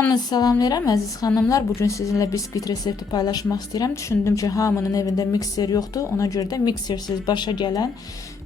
Hamınızı salamlayıram əziz xanımlar. Bu sizinlə biskvit resepti paylaşmaq istəyirəm. Düşündüm ki, hamının evində mikser yoxdur. Ona görə də miksersiz başa gələn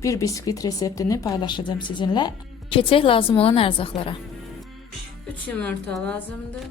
bir biskvit reseptini paylaşacağım sizinlə. Keçək lazım olan ərzaqlara. 3 yumurta lazımdır.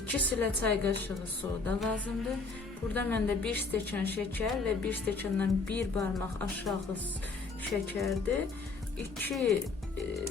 2 silə çay qaşığı soda lazımdır. Burada məndə 1 stəkan şəkər və 1 stəkandan 1 barmaq aşağı şəkərdir. 2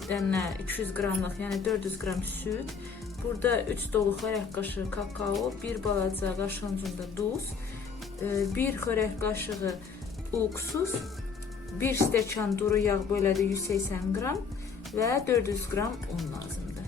dənə 200 qramlıq, yəni 400 qram süd. Burada 3 dolu xörək qaşığı kakao, 1 balaca qaşıncında duz, e, 1 xörək qaşığı uksuz, 1 stəkan duru yağ bölədi 180 qram və 400 qram un lazımdır.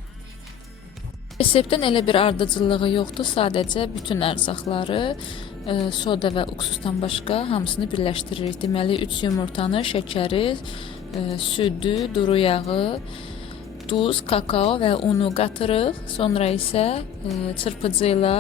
Reseptdən elə bir ardıcıllığı yoxdur, sadəcə bütün ərzaqları e, soda və uksusdan başqa hamısını birləşdiririk. Deməli 3 yumurtanı, şəkəri, e, südü, duru yağı, duz, kakao və unu qatırıq. Sonra isə e, çırpıcı ilə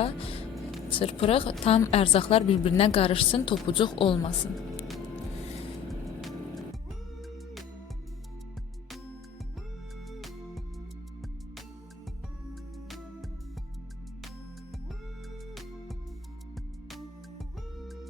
çırpırıq. Tam ərzaqlar bir-birinə qarışsın, topucuq olmasın.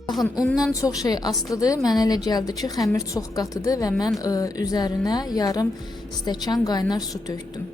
Baxın, undan çox şey asılıdır. Mənə elə gəldi ki, xəmir çox qatıdır və mən ə, üzərinə yarım stəkan qaynar su tökdüm.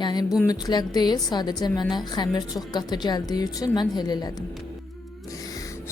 Yəni bu mütləq deyil, sadəcə mənə xəmir çox qatı gəldiyi üçün mən elə elədim.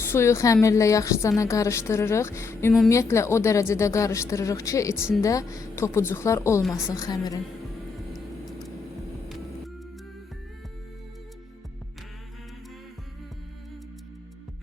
Suyu xəmirlə yaxşıcana qarışdırırıq. Ümumiyyətlə o dərəcədə qarışdırırıq ki, içində topucuqlar olmasın xəmirin.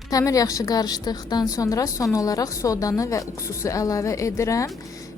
Xəmir yaxşı qarışdıqdan sonra son olaraq sodanı və uksusu əlavə edirəm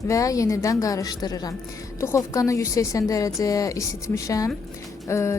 və yenidən qarışdırıram. Duxovkanı 180 dərəcəyə isitmişəm.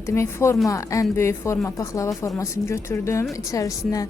Demək forma ən böyük forma paxlava formasını götürdüm. İçərisinə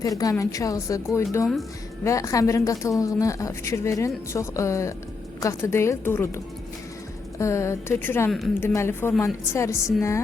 perqament kağızı qoydum və xəmirin qatılığını fikir verin, çox qatı deyil, durudur. Tökürəm deməli formanın içərisinə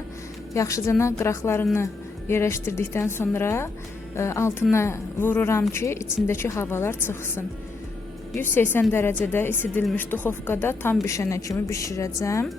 yaxşıcana qıraqlarını yerləşdirdikdən sonra altına vururam ki, içindəki havalar çıxsın. 180 dərəcədə isidilmiş duxovkada tam bişənə kimi bişirəcəm.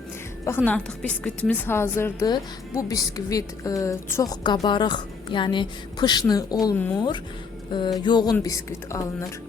Baxın artıq biskvitimiz hazırdır. Bu biskvit e, çox qabarıq, yəni pışnı olmur. E, yoğun biskvit alınır.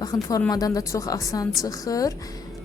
Baxın formadan da çox asan çıxır.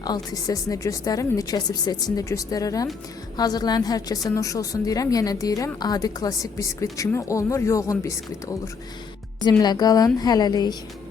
Alt hissəsində göstərim. İndi kəsib seçində göstərərəm. Hazırlayan hər kəsə nuş olsun deyirəm. Yenə deyirəm, adi klassik biskvit kimi olmur, yoğun biskvit olur. Bizimlə qalın. Hələlik.